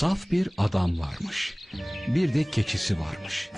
Saf bir adam varmış. Bir de keçisi varmış.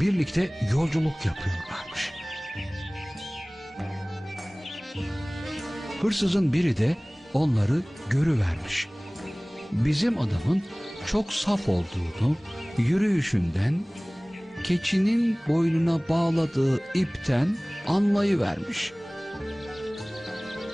Birlikte yolculuk yapıyorlarmış. Hırsızın biri de onları görüvermiş. Bizim adamın çok saf olduğunu yürüyüşünden keçinin boynuna bağladığı ipten anlayıvermiş.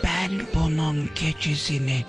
Ben bunun keçisini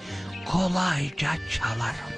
kolayca çalarım.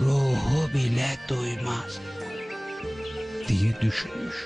Ruhu bile duymaz. diye düşünmüş.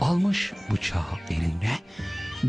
Almış bıçağı eline,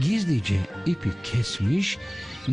gizlice ipi kesmiş,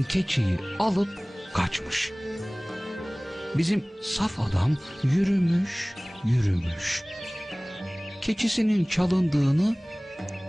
keçiyi alıp kaçmış. Bizim saf adam yürümüş, yürümüş. Keçisinin çalındığını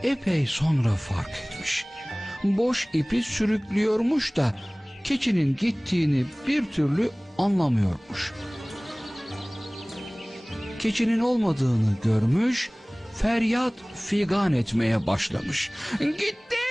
epey sonra fark etmiş. Boş ipi sürüklüyormuş da keçinin gittiğini bir türlü anlamıyormuş keçinin olmadığını görmüş, feryat figan etmeye başlamış. Gitti,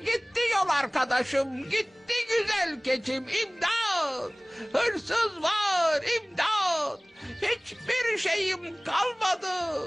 gitti yol arkadaşım, gitti güzel keçim, imdat! Hırsız var, imdat! Hiçbir şeyim kalmadı.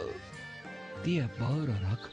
Diye bağırarak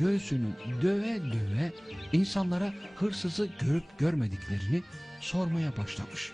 göğsünü döve döve insanlara hırsızı görüp görmediklerini sormaya başlamış.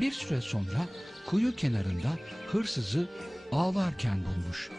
Bir süre sonra kuyu kenarında hırsızı ağlarken bulmuş.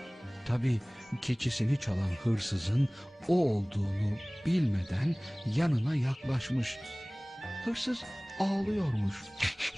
Tabi keçisini çalan hırsızın o olduğunu bilmeden yanına yaklaşmış. Hırsız ağlıyormuş.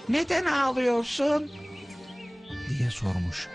Neden ağlıyorsun? diye sormuş.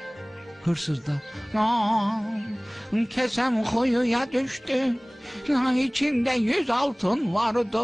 Hırsız da Aa, kesem kuyuya düştü. Ya, içinde yüz altın vardı.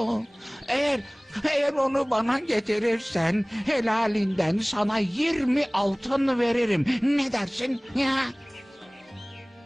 Eğer eğer onu bana getirirsen helalinden sana yirmi altın veririm. Ne dersin? Ya?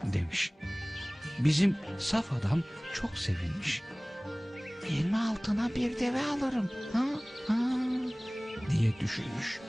demiş. Bizim saf adam çok sevinmiş Yirmi altına bir deve alırım. Ha? Ha? diye düşünmüş.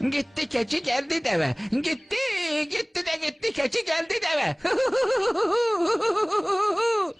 Gitti keçi geldi deve. Gitti, gitti de gitti keçi geldi deve.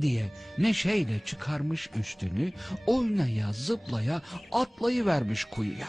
diye neşeyle çıkarmış üstünü oynaya zıplaya atlayıvermiş kuyuya.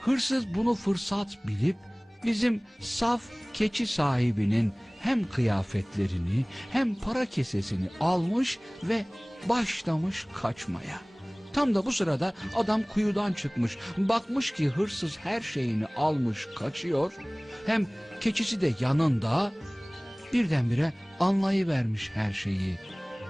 Hırsız bunu fırsat bilip bizim saf keçi sahibinin hem kıyafetlerini hem para kesesini almış ve başlamış kaçmaya. Tam da bu sırada adam kuyudan çıkmış. Bakmış ki hırsız her şeyini almış kaçıyor. Hem keçisi de yanında. Birdenbire anlayıvermiş her şeyi.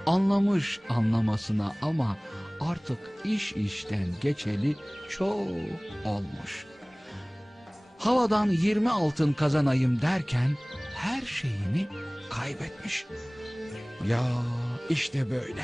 Anlamış anlamasına ama artık iş işten geçeli çok olmuş. Havadan 20 altın kazanayım derken her şeyini kaybetmiş. Ya işte böyle.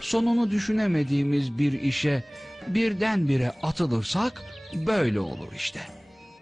Sonunu düşünemediğimiz bir işe birdenbire atılırsak böyle olur işte.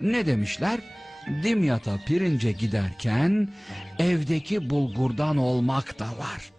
Ne demişler? Dimyata pirince giderken evdeki bulgurdan olmak da var.